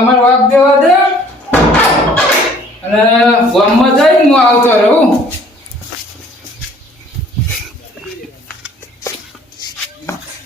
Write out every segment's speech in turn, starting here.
અમર વાગ દેવા દે. અને ગામમાં જઈને હું આવતો રહું.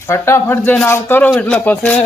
ફટાફટ જઈને આવતો રહું એટલે પછી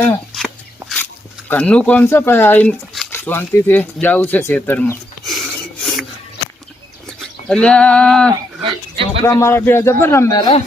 ઘરનું કોમ છે? પછી આવીને શાંતિથી જવું છે ખેતરમાં. એટલે છોકરા મારા બે જબર રમ્યા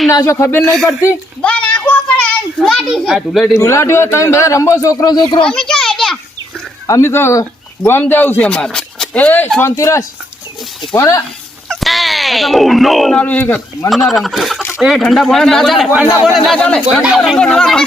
નાશો ખબર નહીં પડતી તમે રમવો છોકરો છોકરો અમે તો ગોમ જવું છે અમારે એ શાંતિરાજ ઉપર મન ના રમશો એ ઠંડા બોલે ના ચાલે ઠંડા બોલે ના ચાલે હવે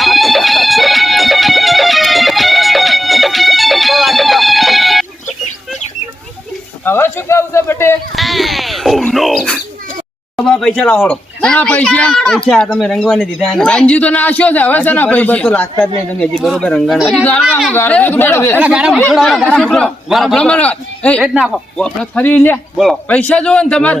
પૈસા લાવો શેના પૈસા પૈસા તમે રંગવાની દીધા ને રંજી તો નાશ્યો છે હવે સના પૈસા તો લાગતા જ નહીં તમે હજી બરોબર રંગાણા હજી ગાળો ગારો તો બેઠો. એલા ગાળો મૂકો, ગાળો, ગાળો મૂકો. વારો એ, એ નાખો. આપણે ખરી લ્યા. બોલો પૈસા જોવો ને તમારે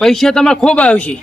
પૈસા તમારે ખૂબ આવશે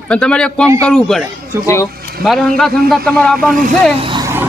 પણ તમારે એક કામ કરવું પડે શું કહો મારે હંગાત હંગાત તમારે આવવાનું છે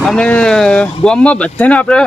અને ગોમમાં બધાને આપણે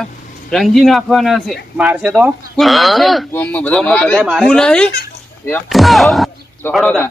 રંજી નાખવાના છે મારશે તો કોણ મારશે? ગોમમાં બધા મારે હું નહીં તો હળો દા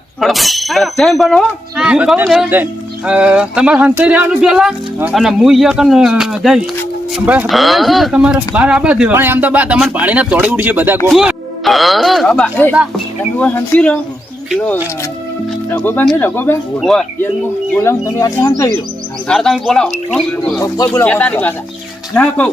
પણ હો. હું. કહું ને તમારે હંતાઈ રહેવાનું પેલા? અને હું અહીંયા કન જઈશ? તમારે બહાર આવવા દેવા. પણ એમ તો બા તમને ભાડીને તોડી ઉડશે બધા ગો બાબા, એ, તમે ઓય શાંતિ રહો. પેલો, રઘુબા ને રઘુબા? ઓય, તમે રહો. તમે બોલાવો. કોઈ બોલાવો. ના કહું.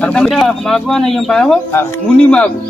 તમે માગવા નહીં એમ પાછો, હું. નહીં માગું.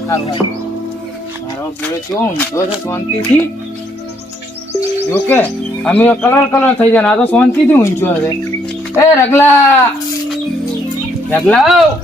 મારો ઊંધો છે શાંતિથી. જો કે, અમે કલર કલર થઈ જાય આ તો શાંતિથી ઊંચો છે એ રગલા! રગલા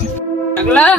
રગલા!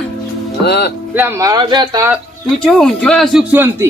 એટલે મારા બે તા તું ચો ઊંચો સુખ શાંતિ.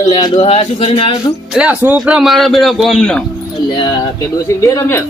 એટલે ડોહા શું કરીને આવ્યો તું? એટલે છોકરા મારા બેડો ગોમનો. એટલે કે ડોસી બે રમ્યા?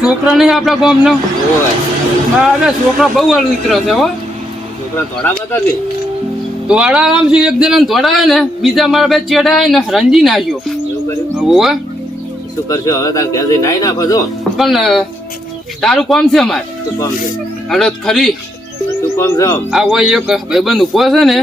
છોકરા નહીં આપણા ગોમનો. ઓય. છોકરા બહુ અલવિત્ર છે હો. છોકરા થોડા બધા દે તોડા આમ છે એક જણા તોડાવે ને બીજા મારા બે ચેડાય ને રંજી નાખ્યો શું કરશો? હવે તાર ઘેર નાઈ નાખો છો? પણ તારું કોમ છે અમારે. શું કોમ છે? હડત ખરી. શું કોમ છે આ કોઈ એક ભાઈબંધ ઊભો છે ને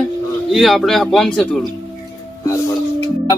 એ આપણે કોમ છે થોડું.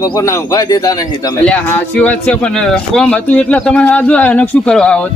બપોર ના ઊંઘાય દેતા નથી તમે. એટલે સાચી વાત છે પણ કોમ હતું એટલે તમે આજુ આવ્યા શું કરવા આવો.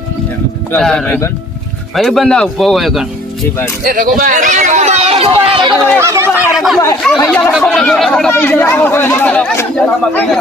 ભાઈબંધ? આ ઊભો હોય કણ જી ભાઈ. એ રઘુભાઈ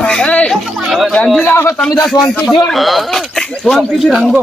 એ, તમે ત્યાં શાંતિ જો શાંતિથી રંગો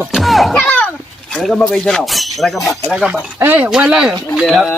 રગબા પૈસા લાવો રગબા રગબા એ ઓલા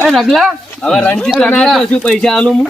એ રગલા હવે રણજીત રગલા. ના શું પૈસા આલું હું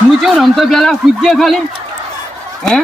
હું કેવું રમતો પેલા પૂછજે ખાલી હે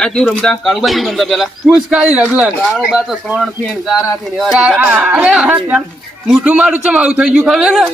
આ કેવું રમતા કાળુબા કેવું રમતા પેલા પૂછ ખાલી રગલા કાળુબા તો સોણથી ગારા થી ને થી મોટું મારું ચમ આવું થઈ ગયું ખબર ને?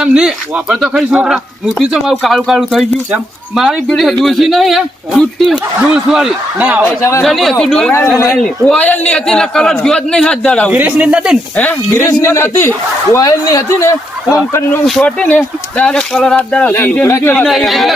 એમ નહીં. વાપર તો ખરી છોકરા. મોટું ચમ આવું કાળું કાળું થઈ ગયું. મારી પેલી દોશી નહીં એમ છૂટી ડોસ વાળી ના, જેની હતી ડોલની. હતી એટલે કલર ગયો જ નહીં હાથ ધરાવ ગિરીશની નથી ને? હે? ગિરીશની નથી. ઓયલની હતી ને ફોન કરી નું છોટી ને ત્યારે કલર હાથ ધરાવ એટલે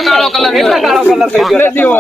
કાળો કલર એટલે કાળો કલર થઈ ગયો.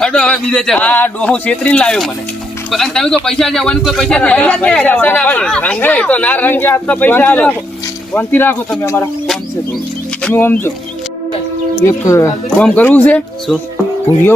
હવે બીજે આ ડોહું છેતરી લાવ્યો મને. અને તમે કોઈ પૈસા જવાનું કોઈ પૈસા પૈસા નહીં નહીં આવવાના. રંગ્યા તો ના રંગ્યા તો પૈસા આલો. શાંતિ રાખો. તમે અમારા કોમ છે તમે સમજો એક કોમ કરવું છે? શું?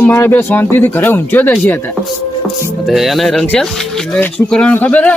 મારા બે શાંતિથી ઘરે ઊંચો હતા એને રંગ છે એટલે શું કરવાનું ખબર હે?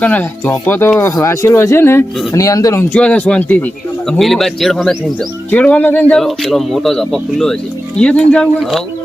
કને ચોપો તો વાસેલો છે ને અને અંદર ઊંચો છે શાંતિથી. થી પેલી બાદ ચેડવામાં થઈને જાવ ચેડવામાં થઈને જાવ પેલો મોટો ઝાપો ખુલ્લો છે. એ થઈને જાવ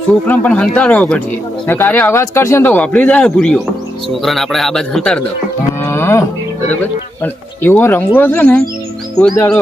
છોકરા પણ હંતાડવો પડશે ને કાર્ય અવાજ કરશે ને તો વાપરી જાય ભૂરિયો છોકરાને આપણે આ બાદ હંતાર દો બરાબર પણ એવો રંગલો છે ને કોઈ દાડો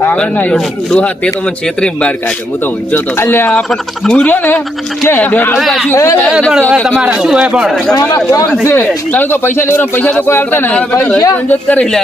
આવે ના એવું. ડોહા તે તો મને છેતરીને બહાર કાઢ્યો હું તો ઊંઝો તો અલ્યા પણ મૂર્યો ને કે હેડ્યો તો. આ શું? એ, એ, પણ હવે તમારા શું હે પણ તમારા કોમ છે તમે કોઈ પૈસા લેવો પૈસા તો કોઈ આવતા ને પૈસા કરી લે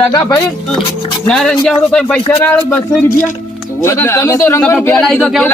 રગા ભાઈ ના રંગ્યા તમે પૈસા ના આલો બસો રૂપિયા તમે તો પેલા તો કેવું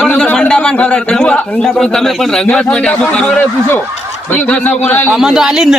તમે પણ પૂછો? આમાં તો આલી જ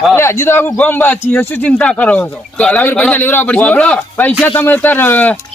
એટલે હજી તો આખું ગોમ બાચી શું ચિંતા કરો છો? તો પૈસા લેવડાવવા પડશે. પૈસા તમે તાર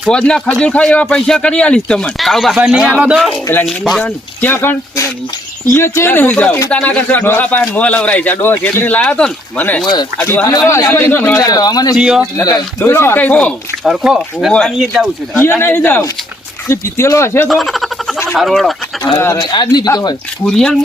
ફોજના ખજૂર ખાઈ એવા પૈસા કરી આલીશ તમને. કાળુ બાપા નહીં આલો તો? ક્યાં કણ? ઈએ ચે નહીં છોકરો જાવ ચિંતા ના કરશો ડોહા પાસે મોં લવરાય છે. ડોહા છેતરી લાયો તો ને? મને? આ ડોહા ચિયો. હરખો, નહીં જાવ એ પીતેલો હશે તો? આજ નહીં પીતો હોય. કુરિયન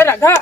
એ રાધા.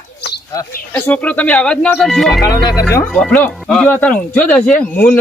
છોકરો તમે અવાજ ના કરજો કાળો ના કરજો બીજો અત્યારે ઊંચો જ હશે. મૂન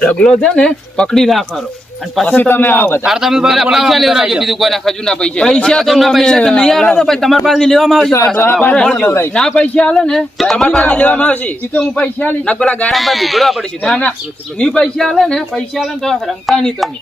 ઢગલો છે ને પકડી રાખો અને પછી તમે આવો તાર તમે પૈસા લેવડાવજો બીજું કોઈના ખજૂરના પૈસા. પૈસા તો ખજૂરના પૈસા તો નહીં આલો તો ભાઈ તમારા પાસે લેવામાં આવશે ના પૈસા આલે ને? તમારા પાસે લેવામાં આવશે. ઈ તો હું પૈસા આલીશ. ના પેલા ગારા પર ભૂગડવા પડશે ના ના. ની પૈસા આલે ને પૈસા આલે તો રંગતા નહીં તમે.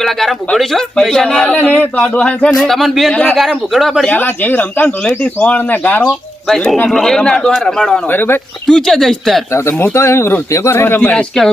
પેલા ગારા ભૂગડી છો? પૈસા ના આલે ને તો આ ડોહા છે ને. તમને બેન પેલા ગારા ભૂગડવા પડશે? પેલા જેવી રમતા ને ઢોલેટી સોણ ને ગારો. ભાઈ એના ડોહા રમાડવાનો. બરોબર? તું ચે જઈશ તાર. હું તો એમ રોજ ભેગો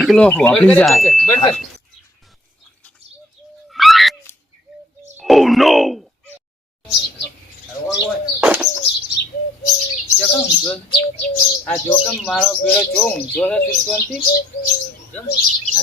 પેલો વાપરી no! આ જો કેમ મારો બેડો જો ઊંચો છે સુખવંતી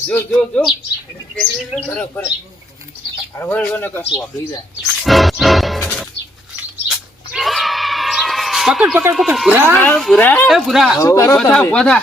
જો જો જો. બરોબર હળવળ ને કશું વાપરી જાય. પકડ પકડ પકડ. પુરા પુરા એ પુરા શું કરો ઊભો થા, તમે? ઊભો થા.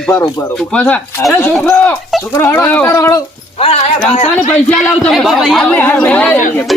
ઉભારો ઉભારો ઊભા થા. એ છોકરો. છોકરો હળો હળો હળો રમતાને પૈસા લાવ તમે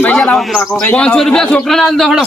પૈસા લાવો. પાંચસો રૂપિયા છોકરાને આલ દો હળો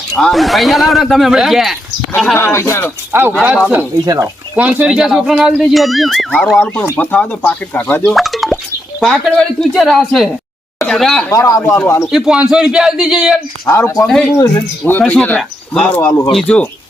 પૈસા લાવો ને તમે હમણાં પૈસા લો આ ઊભા જ છે. પૈસા લાવો. પાંચસો રૂપિયા છોકરાને આલ દેજે હરજી હારું પણ બતાવો દો પાકેટ કાઢવા દો. પાકડ વાળી તું છે? હાલું એ પાંચસો રૂપિયા આલ દેજે યાર. હારું પાંચસો છે છોકરા. હારું હાલું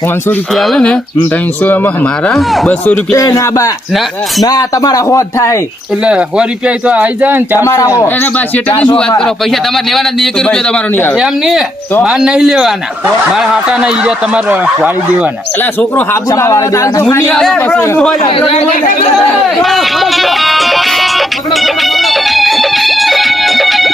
પાંચસો રૂપિયા આવે ને ત્રણસો એમાં મારા બસો રૂપિયા ના બા ના ના તમારા હોત થાય એટલે સો રૂપિયા તો આવી જાય ને તમારા હો. એને બસ શેઠાની શું વાત કરો પૈસા તમારે લેવાના નહીં, એક રૂપિયા તમારો નહીં આવે એમ નહીં માર નહીં લેવાના મારા હાટા ના ઈજા તમારે વાળી દેવાના એટલે છોકરો હાબુ વાળી દેવાના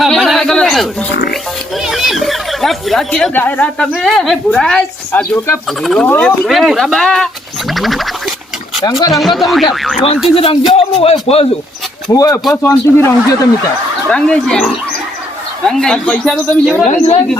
છે. કે ગાયરા તમે? હે પૂરા આ જો કે પૂરો એ પૂરા બા. રંગો રંગો તમે જા શાંતિથી રંગજો. હું હોય ફોસું હું હોય ફો શાંતિ થી રંગજો તમે જા રંગે છે. રંગે પૈસા તો તમે લેવા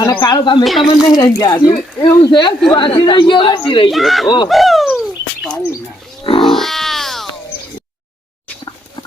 અને કાળો તમે તમે નહીં રહી ગયા એવું છે? તું વાંચી રહી ગયો વાંચી રહી ગયો. ઓહ.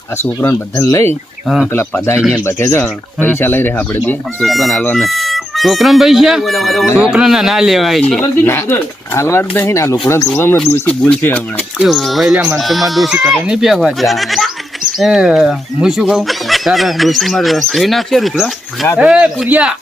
આ છોકરાને બધાને લઈ. પેલા પદા અહીંયા બધે જ. પૈસા લઈ રહ્યા આપણે બે. છોકરા હાલવાને. છોકરા પૈસા? છોકરા ના લેવાય લે. હાલવા જ નહીં ને લોકડા લોકોને ધોવામાં દોષી ભૂલ હમણાં. એ વહેલા મન તો મારે દોષી કરે નહીં પહેવા જા એ હું શું કહું? તારા દોષી મારે જોઈ નાખશે રૂપડા એ પુરિયા.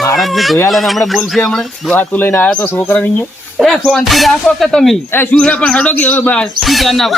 મહારાજ ને જોયા લઈને હમણાં બોલ છે હમણાં. દોહા તું લઈને આવ્યા તો છોકરા નહીં એ શાંતિ રાખો કે તમે. એ શું છે? પણ હડો કે હવે બસ શું ક્યાં ના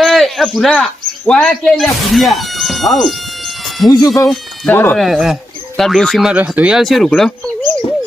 એ એ પુરા વાયા કે લે પુરિયા? હું શું કહું? બોલો. તારે, ડોશી મારે ધોયાલ છે રૂકડો.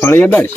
ફળી અડાડ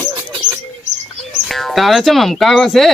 તારે ચમ અમકાવો છે?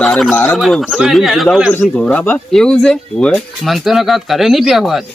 તારે મારા જ ચોબીન સુધાવવું પડશે ને ધોરાબા એવું છે? ઓય મન તો નકાત કરે નહીં પ્યા દે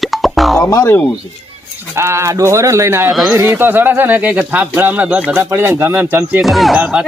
અમારે એવું છે. આ ડોહરો લઈને આવ્યા હતા રીતો સડે છે ને કે થાપ ભરા દોત બધા પડી જાય ગમે એમ ચમચી કરીને દાળ ભાત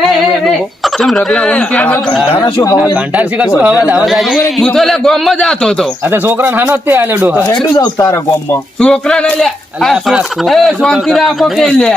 ચમ રગલા કે શું હવા? શિકાર શું હું તો લે જાતો તો હાનો તે હેડું જાવ તારા ગામમાં. છોકરા ને લે એ શાંતિ રાખો કે લે.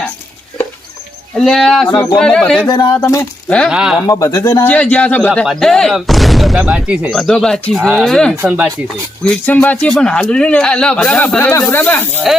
એટલે છોકરા બધે લે તમે? હે. ગામમાં બધે જઈને જે જ્યાં છે બધા. બધા બાચી છે. બધો બાચી છે વિલ્સન બાચી છે. વિરસમ બાચી પણ હાલ રહ્યું ને? લો, બરાબર, બરાબર, બરાબર. એ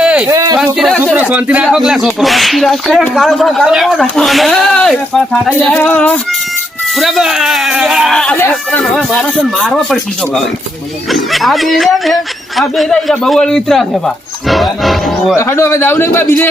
શાંતિ રાખો છોકરો. શાંતિ રાખો કે લા છોકરો આ બે ને આ બે બહુ વિતરા છે બા. હાડો હવે જાવ નહીં બા બીજે?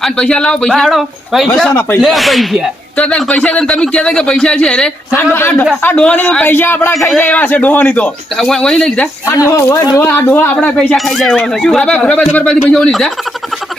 અને પૈસા લાવો પૈસા. પૈસા. લે પૈસા. તો તને પૈસા તને તમે કહેતા કે પૈસા છે અરે. આ ડોહાની પૈસા આપડા ખાઈ જાય એવા છે ડોહાની તો. વહી લઈ લીધા? આ ડોહો હોય ડોહા આ ડોહા આપણા પૈસા ખાઈ જાય એવા છે. તમારી પાસે પૈસા ઓની લીધા?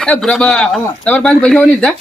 એ ભુરાબા તમારી પાસે પૈસા ઓની લીધા?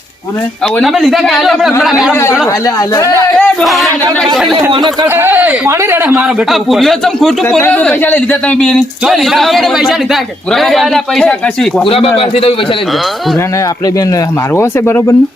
આપડા બેની. મારવો હશે બરોબર ને?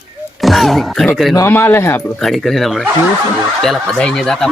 ઘડી કરીને ન માલે હે આપણું. ઘડી કરીને હમણાં કેવું પેલા જાતા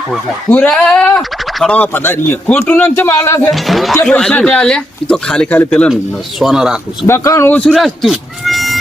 પધારીએ ખોટું નામ છે? કે પૈસા તો ખાલી ખાલી પેલા સોના રાખું છું. બકાણ ઓછું રાખ તું.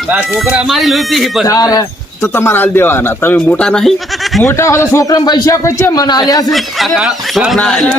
આ છોકરા અમારી તો તમારે હાલ દેવાના. તમે મોટા નહીં? મોટા હોય તો છોકરાને પૈસા કોઈ છે મને આલ્યા છે.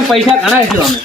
પૈસા ઘણા છે અમે.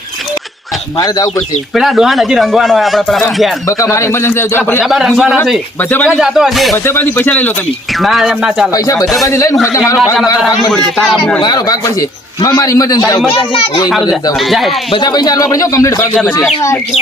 મારે જવું પડશે. પેલા ડોહાન હજી રંગવાનો હોય આપણે પેલા ધ્યાન બકા મારે ઇમરજન્સી જવું પડશે આ બાર રંગવાના છે. બધા ક્યાં જાતો હશે. બધા પાસે પૈસા લઈ લો તમે. ના એમ ના ચાલે. પૈસા બધા પાસે લઈને હું મારો ભાગ ભાગ પડશે. તારા મારો ભાગ પડશે. માં મારી ઇમરજન્સી જવું ઇમરજન્સી જાય. બધા પૈસા આલવા પડશે કમ્પ્લીટ ભાગ પડશે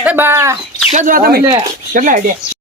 એ બા કે જો તમે? કેટલા આઈડિયા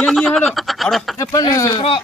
જેની હડો એ પણ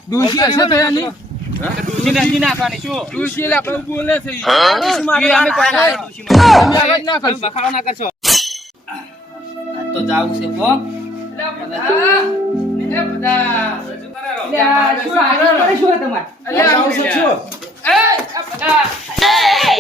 ડૂસી હશે એની ના- તમે અવાજ ના કરશો. તો જાવું છે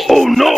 Oh no!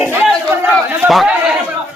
બધા,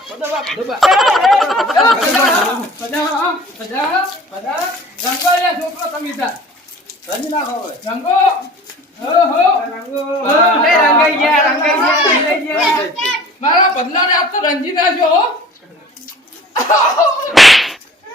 મારા બદલાને આપ તો રંજી નાખ્યો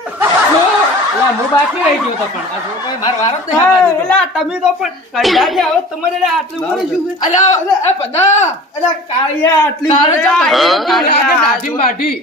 હો. હું બાકી રહી ગયો તો પણ આ છોકરાએ મારો વારો જ નહીં આપવા દીધો. અલ્યા, આ બધા. તારે ચા આટલી તારે આગળ દાઢી બાઢી.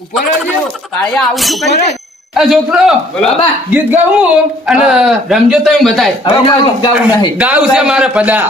ઉપર આવજે. કાળિયા આવું શું કરી છોકરો બાબા ગીત ગાવું અને રમજો તમે એમ બતાય હવે ગીત ગાવું નહીં. ગાવું છે મારે પદા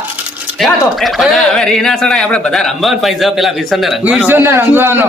જા તો. હવે રી સડાય આપણે બધા રમવા પછી જાઓ પેલા રંગવાનો. વિલ્સન ને રંગવાનો.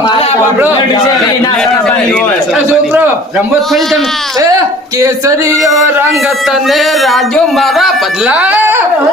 રી ના હોય. એ છોકરો રમત ફરી તમે. એ કેસરીયો રંગ તને રાજો મારા બદલા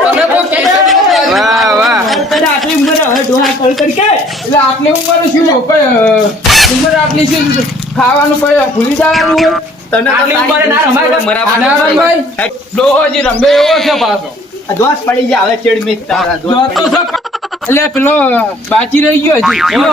તમે તો કેસરીયો વાહ વાહ આટલી ઉંમરે હવે ડોહા કોલ કરી કે એટલે આટલી ઉંમરે શું ઉંમર આટલી શું ખાવાનું કોઈ ભૂલી જવાનું હોય? તને આટલી ઉંમરે ના રમાય રમભાઈ ડોહો જે રમે એવો છે પાછો. દોસ પડી જાય હવે ચેડ મિસ તારા દોસ એટલે પેલો બાકી રહી ગયો હજી પેલો.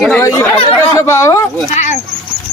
ઘરે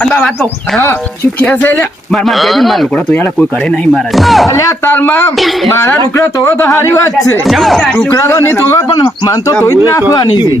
બેઠો ભાવ, હો. અને બા વાત કહું. હા, શું કહે છે એટલે? માર માર કેજે માર લોકોડા તો યાર કોઈ કરે નહીં મારા અલ્યા તારમાં મારા ડુકરા તો તો સારી વાત છે. ડુકરા તો નહીં તોડવા પણ મન તો તોડી જ નાખવાની છે.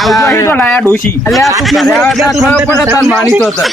આવતો તો લાયા ડોશી. અલ્યા તું ઘરે આવ્યા તા તાર માની તો તાર.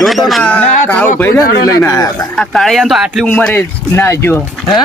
જોતો ના કાળો ભાઈ ને લઈને આયા હતા આ કાળિયા તો આટલી ઉંમરે ના જો. હે?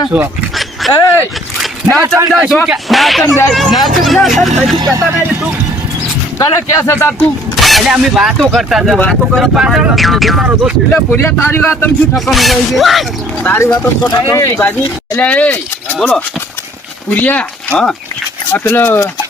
કલે ક્યાં છે તું? એટલે અમે વાતો કરતા હતા. વાતો કરો પાછળ એટલે પુરિયા તારી વાત તમે શું ઠકાણું હોય છે? તારી વાતો તો દાદી એટલે એ બોલો. પુરિયા હા. આ પેલો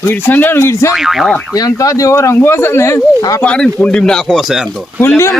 વિરસન ને વિરસન? હા. એમ તો આ જેવો રંગો છે ને આ પાડીને કુંડીમાં નાખો છે એમ તો. કુંડીમ?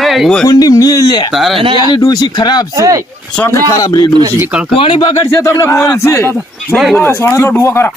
કુંડીમની લે. તારે. એની ડોસી ખરાબ છે. સોને ખરાબ રીડું છે કોણી બગડશે તમને સોનો કરો.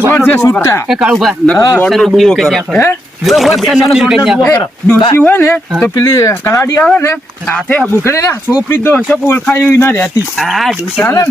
સોણ છે છૂટા એ કાળુભા. નકર સોનનો ડૂવો કરે. હે? એ, હોય ને તો પેલી કલાડી આવે ને હાથે બુકડે ને ચોપડી દો સપ ઓળખાય એવી ના રહેતી. આ ડોશી ચાલે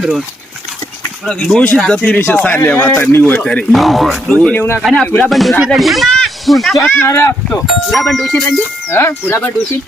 જતી રહી સાર લેવા તારની હોય કરી ડોશી એવું ના અને આ પુરાબન ડોશી રંજી? તું ચોક ના રે આપતો. પુરાબન ડોશી રંજી? હે? પુરાબન ડોશી?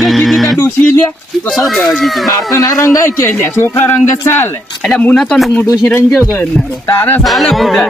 તે કીધી તા ડોશી લે? તો સર જીતી માર તો ના રંગાય કે લે છોકરા રંગ ચાલે. એટલે મુના તો ને હું ડોશી રંજો કરનારો તારે ચાલે બુડા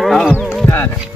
ચાલે.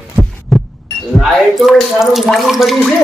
લાઈટો સારું સારું પડી છે.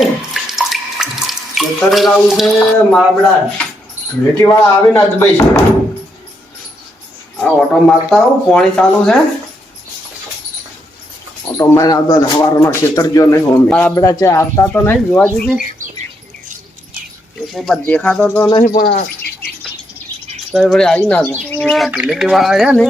ખેતરે લાવું છે મારા રેટી વાળા આવીને જ ભાઈ આ ઓટો મારતા આવું પાણી ચાલુ છે. ઓટો મારીને આવતા સવારનો ખેતર જો નહીં હોમે. માબડા છે આવતા તો નહીં જોવા જીધી એટલે પણ દેખાતો તો નહીં પણ તો એ વળી આવી ના જાય. રેટી વાળા આવ્યા ને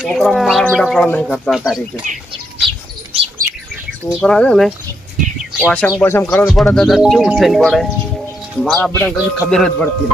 છોકરા મારા બેટા પણ નહીં કરતા હતા રીતે છોકરા છે ને વાસમ વાસમ કરવું પડે તો કેવું થઈને પડે મારા બધા કશું ખબર જ પડતી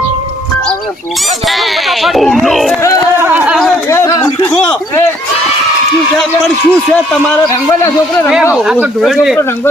રંગો રંગો.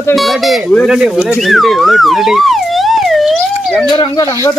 રંગો રંગો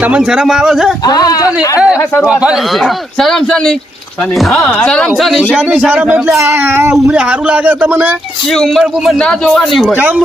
તમને શરમ આવે છે? શરમ છે? નહીં? શરમ છે નહીં? શરમ છે. શરમ એટલે આ આ ઉંમરે સારું લાગે તમને? ઈ ઉંમર બુમર ના જોવાની હોય. ચમ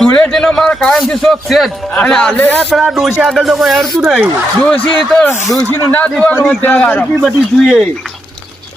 ધૂળેટીનો મારો કાયમથી શોખ છે જ. અને હાલે. લે ડોશી આગળ તો કોઈ હેરતું નહીં. ડોશી તો ડોશીનું ના જોવાનું હોય. બધી બધી જોઈએ.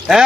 હે?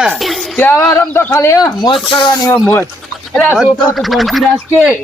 તહેવારમ તો ખાલી મોજ કરવાની હોય મોજ.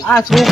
આ છે, છે.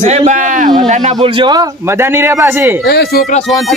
છે છે. એ છોકરા શાંતિ.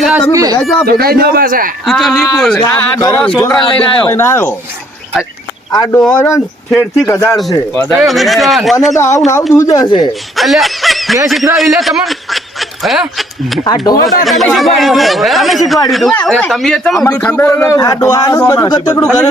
છોકરા લઈને આવ્યો. આ ડોહર ફેરથી ગધાડ છે કોને તો આવું આવું દૂધ હશે. એટલે મેં શીખડાવી લે તમને હે? આ ડોહર તમે શીખવાડ્યું તું? તમે જૂઠું બોલો? આ ડોહાનું બધું ગતકડું ઘરે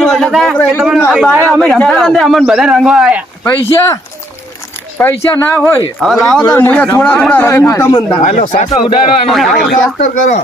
પૈસા? પૈસા ના હોય. હવે લાવો તો મુજે થોડા થોડા રંગું તમને. હાલો સાચો ઉડાડવાનો. પ્લાસ્ટર કરો.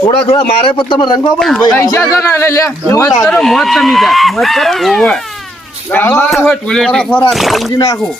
થોડા થોડા મારે પણ તમે રંગવા પડે ભાઈ. પૈસા તો ના લે લે. મોજ કરો મોત તમે તાર. કરો ઓવે ટુલેટી. ફરા ફરા સમજી નાખું.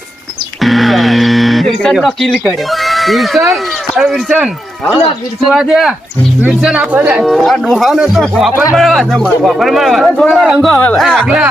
વિલ્સન અરે વિલ્સન અલા, વિલ્સન આ દે. વિલ્સન આપો દે. આ ડોહાને તો વાપર મળવા. વાપર મળવા. રંગો હવે એ આગલા.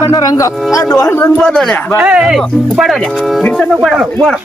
આ ડોહાને રંગવા દો લ્યા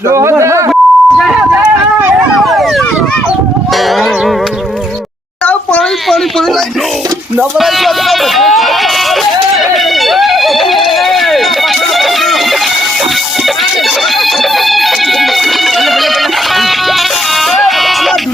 ડોહો દે. આ પાણી પાણી પાણી લાઈ નવરાઈ ગયો તો તમે.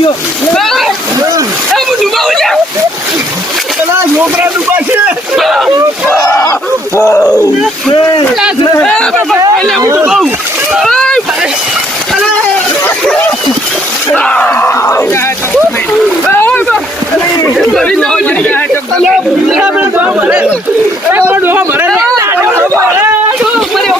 બધા થઈ જાય ભાઈઓ. આ લઈ જાઓ. લે. એ પેલા છોકરાનું પાસે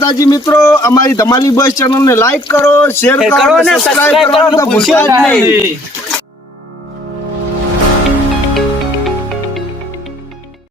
માતાજી મિત્રો અમારી ધમાલી બોય ચેનલ ને લાઈક કરો શેર કરો અને સબસ્ક્રાઇબ કરો તો જ નહીં.